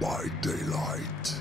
by daylight.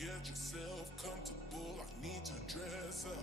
Get yourself comfortable, I need to dress up.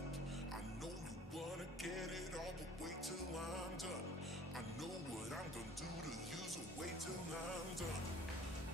I know you wanna get it all, but wait till I'm done. I know what I'm gonna do to you, so wait till I'm done.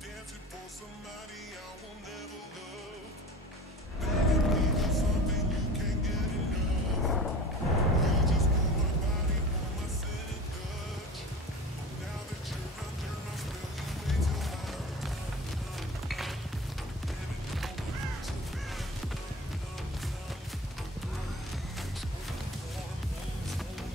Dancing for somebody I will never love.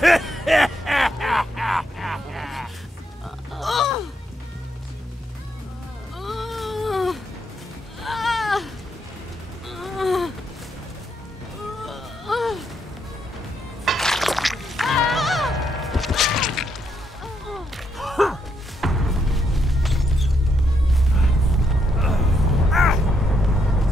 Ha ha ha!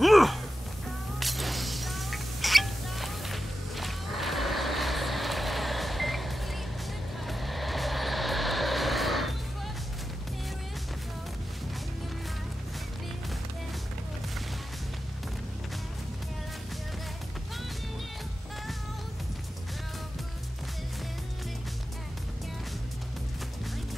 Ah!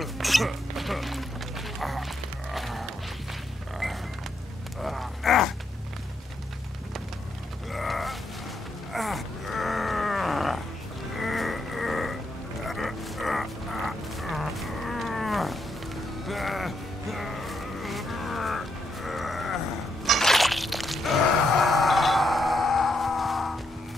Huh, huh, huh.